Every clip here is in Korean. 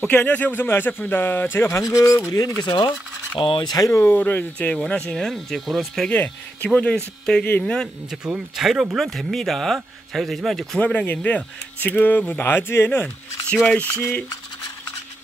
오케이 안녕하세요 무슨 아시아프입니다. 제가 방금 우리 회원님께서 어, 자이로를 이제 원하시는 이제 그런 스펙에 기본적인 스펙이 있는 제품 자이로 물론 됩니다. 자이로 되지만 이제 궁합이라는 게 있는데요. 지금 마즈에는 GYC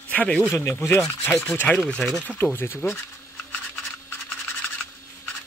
400 이거 좋네요. 보세요. 자, 자이로 보세요. 자이로 속도 보세요. 속도.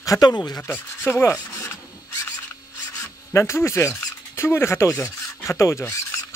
갔다 오는 거 보세요. 갔다. 서버가 난 틀고 있어요. 틀고 있는데 갔다 오죠. 갔다 오죠.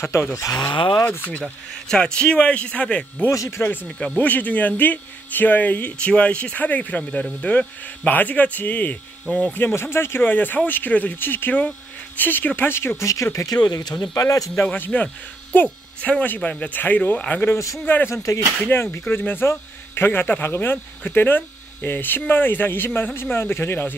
갔다 오죠. 봐, 좋습니다. 자, GYC 400. 무엇이 필요하겠습니까? 무엇이 중요한디? GY, GYC 400이 필요합니다, 여러분들. 마지같이, 어, 그냥 뭐 3, 40kg가 아니라 4, 50kg에서 6, 70kg, 70kg, 80kg, 90kg, 100kg 점점 빨라진다고 하시면 꼭 사용하시기 바랍니다. 자이로. 안 그러면 순간의 선택이 그냥 미끄러지면서 벽에 갖다 박으면 그때는 예, 10만 원 이상, 20만 원, 30만 원도 견적이 나올 수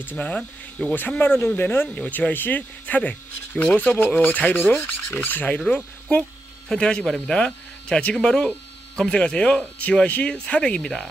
있지만, 요거 3만 원 정도 되는 요 GYC 400, 요 서버, 요 자이로로, 예, 자이로로 꼭 선택하시기 바랍니다. 자, 지금 바로 검색하세요. GYC 400입니다.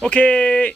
오케이.